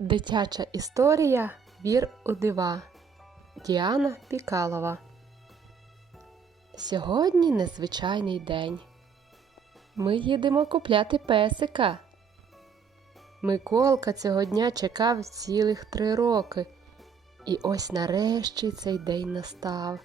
Дитяча історія Вір у дива Діана Пікалова. Сьогодні незвичайний день. Ми їдемо купляти песика. Миколка цього дня чекав цілих три роки. І ось нарешті цей день настав.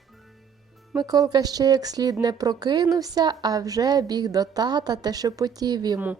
Миколка ще як слід не прокинувся, а вже біг до тата та шепотів йому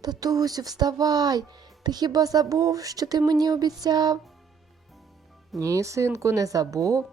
Татусю, вставай! Ти хіба забув, що ти мені обіцяв? Ні, синку, не забув.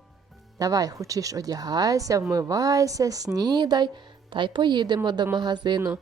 Давай хочеш одягайся, вмивайся, снідай та й поїдемо до магазину,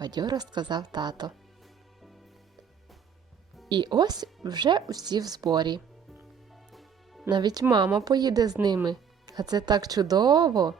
бадьоро сказав тато. І ось вже усі в зборі. Навіть мама поїде з ними, а це так чудово.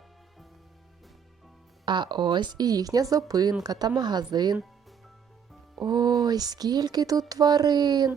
А ось і їхня зупинка та магазин. Ой, скільки тут тварин.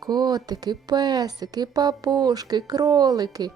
Котики, песики, папушки, кролики,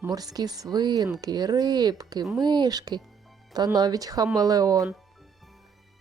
морські свинки, рибки, мишки та навіть хамелеон.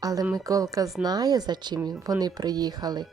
Але Миколка знає, за чим вони приїхали.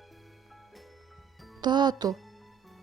Тату,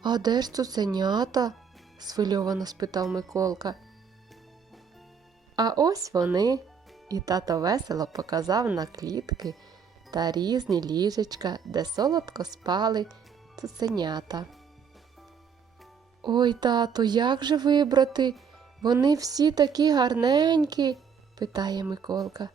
а де ж цуценята? схвильовано спитав Миколка. А ось вони, і тато весело показав на клітки та різні ліжечка, де солодко спали цуценята. Ой, тато, як же вибрати? Вони всі такі гарненькі, питає Миколка.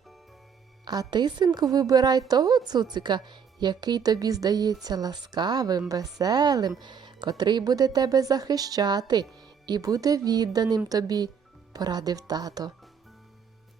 А ти, синку, вибирай того цуцика, який тобі здається ласкавим, веселим, котрий буде тебе захищати і буде відданим тобі, порадив тато.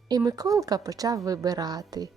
І Миколка почав вибирати.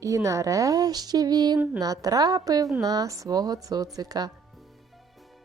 І нарешті він натрапив на свого цуцика.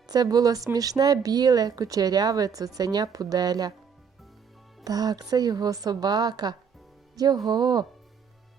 Це було смішне біле кучеряве цуценя пуделя. Так, це його собака, його.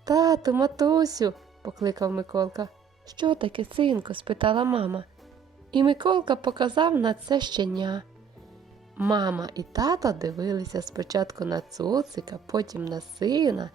Тату, матусю, покликав Миколка. Що таке, синко? спитала мама. І Миколка показав на це щеня. Мама і тато дивилися спочатку на цуцика, потім на сина.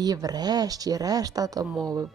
І врешті-решт тато мовив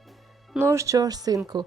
Ну що ж, синку,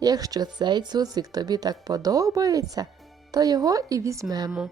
якщо цей цуцик тобі так подобається, то його і візьмемо.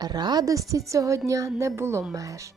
Радості цього дня не було меж.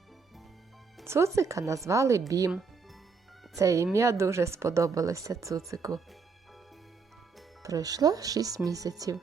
Цуцика назвали Бім. Це ім'я дуже сподобалося цуцику. Пройшло шість місяців.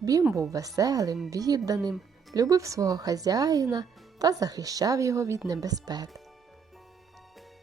Бім був веселим, відданим, любив свого хазяїна та захищав його від небезпек.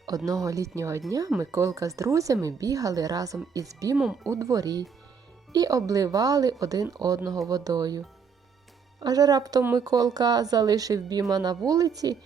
Одного літнього дня Миколка з друзями бігали разом із Бімом у дворі і обливали один одного водою. Аж раптом Миколка залишив Біма на вулиці,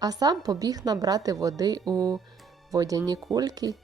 а сам побіг набрати води у водяні кульки.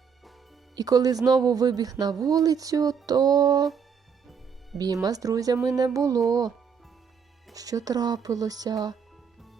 І коли знову вибіг на вулицю, то Біма з друзями не було. Що трапилося?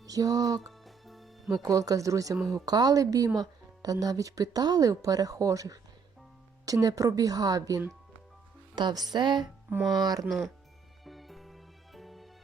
Як? Миколка з друзями гукали Біма та навіть питали у перехожих, чи не пробігав він. Та все марно.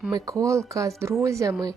Миколка з друзями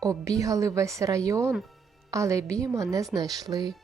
оббігали весь район, але Біма не знайшли.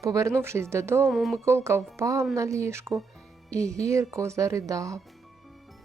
Повернувшись додому, Миколка впав на ліжко і гірко заридав.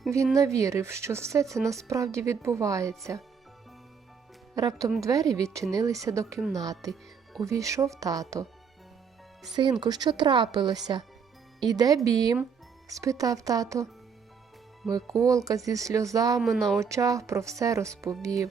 Він не вірив, що все це насправді відбувається. Раптом двері відчинилися до кімнати. Увійшов тато. Синку, що трапилося? Іде бім? спитав тато. Миколка зі сльозами на очах про все розповів.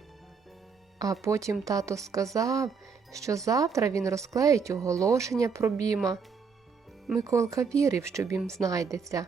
А потім тато сказав, що завтра він розклеїть оголошення про біма. Миколка вірив, що бім знайдеться.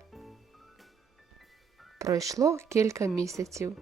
Пройшло кілька місяців.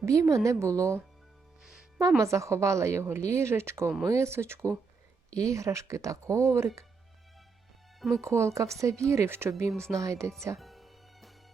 Біма не було. Мама заховала його ліжечко, мисочку, іграшки та коврик. Миколка все вірив, що бім знайдеться.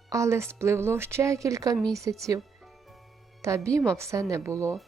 Але спливло ще кілька місяців, та біма все не було.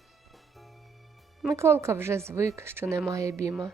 Миколка вже звик, що немає біма.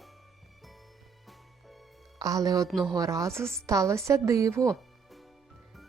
Але одного разу сталося диво.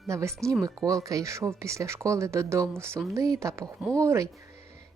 Навесні Миколка йшов після школи додому сумний та похмурий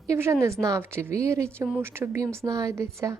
і вже не знав, чи вірить йому, що бім знайдеться.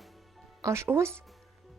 Аж ось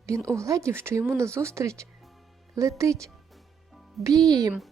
він угледів, що йому назустріч летить бім.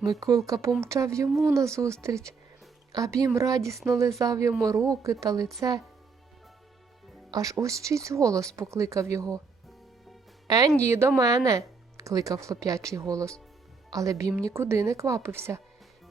Миколка помчав йому назустріч, а бім радісно лизав йому руки та лице. Аж ось чийсь голос покликав його. Енді, до мене. кликав хлоп'ячий голос. Але бім нікуди не квапився.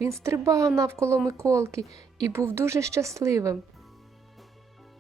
Він стрибав навколо Миколки і був дуже щасливим.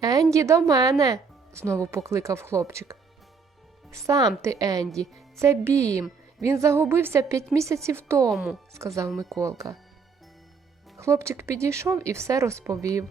Енді, до мене. знову покликав хлопчик. Сам ти, Енді, це Бім. Він загубився п'ять місяців тому, сказав Миколка. Хлопчик підійшов і все розповів.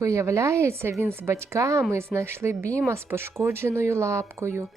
Виявляється, він з батьками знайшли Біма з пошкодженою лапкою.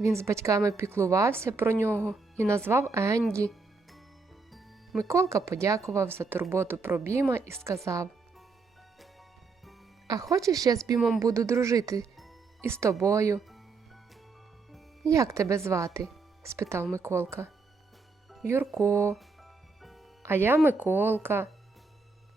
Він з батьками піклувався про нього і назвав Енді. Миколка подякував за турботу про Біма і сказав: А хочеш, я з Бімом буду дружити і з тобою? Як тебе звати? спитав Миколка. Юрко. А я Миколка.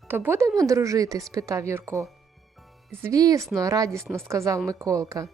То будемо дружити? спитав Юрко. Звісно, радісно сказав Миколка.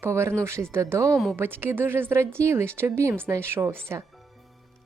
Повернувшись додому, батьки дуже зраділи, що Бім знайшовся.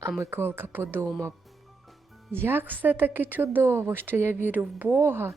А Миколка подумав, як все таки чудово, що я вірю в Бога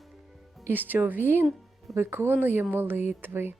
і що Він виконує молитви.